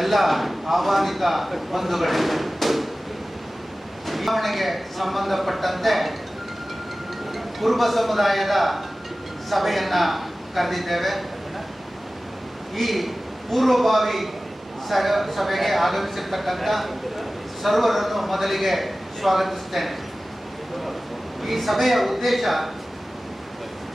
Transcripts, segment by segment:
ಎಲ್ಲ ಆಹ್ವಾನಿತ ಬಂಧುಗಳಿವೆ ಚುನಾವಣೆಗೆ ಸಂಬಂಧಪಟ್ಟಂತೆ ಕುರುಬ ಸಮುದಾಯದ ಸಭೆಯನ್ನ ಕರೆದಿದ್ದೇವೆ. ಈ ಪೂರ್ವಭಾವಿ ಸಭೆಗೆ ಆಗಮಿಸಿರ್ತಕ್ಕಂಥ ಸರ್ವರನ್ನು ಮೊದಲಿಗೆ ಸ್ವಾಗತಿಸ್ತೇನೆ ಈ ಸಭೆಯ ಉದ್ದೇಶ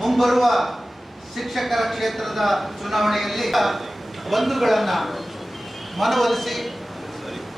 ಮುಂಬರುವ ಶಿಕ್ಷಕರ ಕ್ಷೇತ್ರದ ಚುನಾವಣೆಯಲ್ಲಿ ಬಂಧುಗಳನ್ನ ಮನವೊಲಿಸಿ,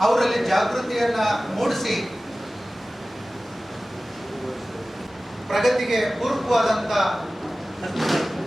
ಅವರಲ್ಲಿ ಜಾಗೃತಿಯನ್ನ ಮೂಡಿಸಿ, ಪ್ರಗತಿಗೆ ಪೂರಕವಾದಂಥ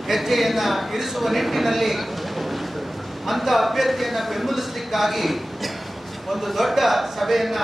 ಹೆಜ್ಜೆಯನ್ನ ಇರಿಸುವ ನಿಟ್ಟಿನಲ್ಲಿ ಅಂತ ಅಭ್ಯರ್ಥಿಯನ್ನ ಬೆಂಬಲಿಸಲಿಕ್ಕಾಗಿ ಒಂದು ದೊಡ್ಡ ಸಭೆಯನ್ನ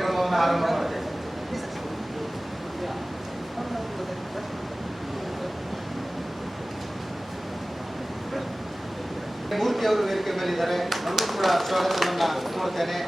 ಕಾರ್ಯಕ್ರಮವನ್ನು ಆರಂಭ ಮಾಡಿದೆ ಮೂರ್ತಿ ಅವರು ವೇದಿಕೆ ಮೇಲಿದ್ದಾರೆ. ಅವರು ಕೂಡ ಸ್ವಾಗತವನ್ನು ಕೋರ್ತೇನೆ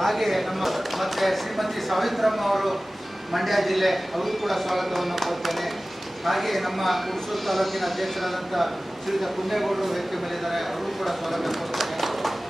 ಹಾಗೆ ನಮ್ಮ ಮತ್ತೆ ಶ್ರೀಮತಿ ಸಾವಿತ್ರಮ್ಮ ಅವರು ಮಂಡ್ಯ ಜಿಲ್ಲೆ ಅವರು ಕೂಡ ಸ್ವಾಗತವನ್ನು ಕೋರ್ತೇನೆ ಹಾಗೆ ನಮ್ಮ ಹುಣಸೂರು ತಾಲೂಕಿನ ಅಧ್ಯಕ್ಷರಾದಂಥ ಶ್ರೀಯುತ ಕುಂದೇಗೌಡರು ವೇದಿಕೆ ಮೇಲಿದ್ದಾರೆ. ಅವರು ಕೂಡ ಸ್ವಾಗತ ಕೋರ್ತೇನೆ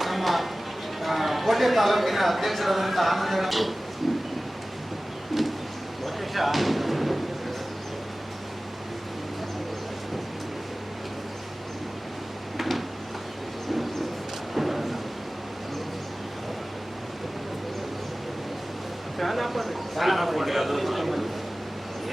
ನಮ್ಮ ಕೋಟೆ ತಾಲೂಕಿನ ಅಧ್ಯಕ್ಷರಾದಂಥ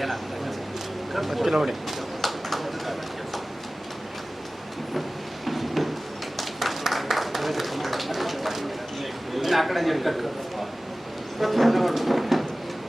ಆನಂದಣ್ಣ ನೋಡಿ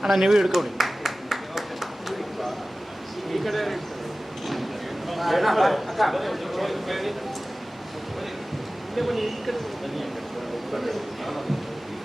ಅಣ್ಣ ನೀವು ಹಿಡ್ಕೊಳ್ಳಿ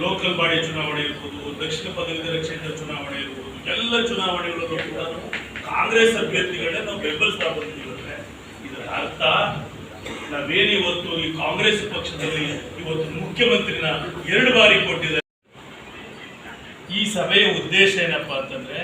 ಲೋಕಲ್ ಬಾಡಿ ಚುನಾವಣೆ ಇರ್ಬೋದು, ದಕ್ಷಿಣ ಪದವೀಧರ ಕ್ಷೇತ್ರ ಚುನಾವಣೆ ಇರ್ಬೋದು, ಎಲ್ಲ ಚುನಾವಣೆಗಳಲ್ಲೂ ಕೂಡ ಕಾಂಗ್ರೆಸ್ ಅಭ್ಯರ್ಥಿಗಳೇ ನಾವು ಬೆಂಬಲಿಸ್ತಾ ಬಂದಿದ್ದೀವಿ ಅಂದ್ರೆ ಇದರ ಅರ್ಥ ನಾವೇನು ಇವತ್ತು ಈ ಕಾಂಗ್ರೆಸ್ ಪಕ್ಷದಲ್ಲಿ ಇವತ್ತು ಮುಖ್ಯಮಂತ್ರಿನ ಎರಡು ಬಾರಿ ಕೊಟ್ಟಿದ್ದಾರೆ. ಈ ಸಭೆಯ ಉದ್ದೇಶ ಏನಪ್ಪಾ ಅಂತಂದ್ರೆ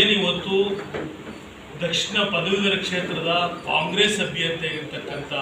ಏನಿವತ್ತು ದಕ್ಷಿಣ ಪದವೀಧರ ಕ್ಷೇತ್ರದ ಕಾಂಗ್ರೆಸ್ ಅಭ್ಯರ್ಥಿಯಾಗಿರ್ತಕ್ಕಂಥ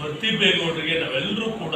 ಮರ್ತಿಬೇಗೌಡರಿಗೆ ನಾವೆಲ್ಲರೂ ಕೂಡ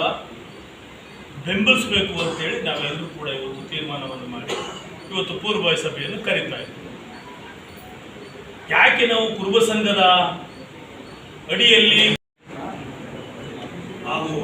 ಬೆಂಬಲಿಸಬೇಕು ಅಂತೇಳಿ ನಾವೆಲ್ಲರೂ ಕೂಡ ಇವತ್ತು ತೀರ್ಮಾನವನ್ನು ಮಾಡಿ ಇವತ್ತು ಪೂರ್ವಭಾವಿ ಸಭೆಯನ್ನು ಕರೀತಾ ಇದ್ದೀವಿ ಯಾಕೆ ನಾವು ಕುರುಬ ಸಂಘದ ಅಡಿಯಲ್ಲಿ ಹಾಗೂ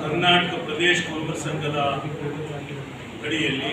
ಕರ್ನಾಟಕ ಪ್ರದೇಶ ಕುರುಬ ಸಂಘದ ಅಡಿಯಲ್ಲಿ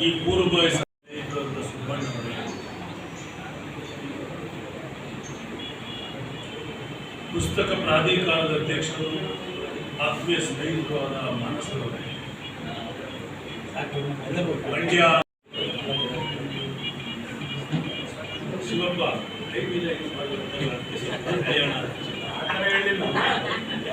ಈ ಪೂರ್ವಭಾವಿ ಸಭೆ ಪುಸ್ತಕ ಪ್ರಾಧಿಕಾರದ ಅಧ್ಯಕ್ಷರು ಆತ್ಮೀಯ ಸ್ನೇಹಿತರಾದ ಮಾನಸರವರೇ ಮಂಡ್ಯ ಶಿವಪ್ಪ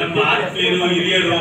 ನಮ್ಮ ಆತ್ಮೀಯರು ಹಿರಿಯರು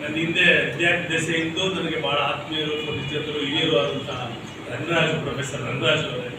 ನನ್ನ ಹಿಂದೆ ವಿದ್ಯಾರ್ಥಿ ದೆಸೆಯಿಂದ ನನಗೆ ಬಹಳ ಆತ್ಮೀಯರು ಪರಿಚಿತರು ಹಿರಿಯರು ಆದಂತಹ ರಂಗರಾಜ್ ಪ್ರೊಫೆಸರ್ ರಂಗರಾಜ್ ಅವರೇ.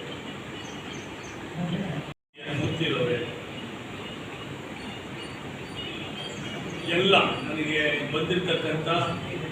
ಎಲ್ಲ ನನಗೆ ಬಂದಿರತಕ್ಕಂಥ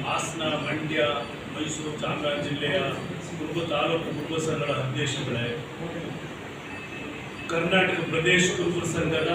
ಹಾಸನ, ಮಂಡ್ಯ, ಮೈಸೂರು, ಚಾಮರಾಜ ಜಿಲ್ಲೆಯ ಕುರುಬ ತಾಲೂಕು ಕುರುಬ ಸಂಘಗಳ ಅಧ್ಯಕ್ಷಗಳೇ ಕರ್ನಾಟಕ ಪ್ರದೇಶ ಕುರುಬ ಸಂಘದ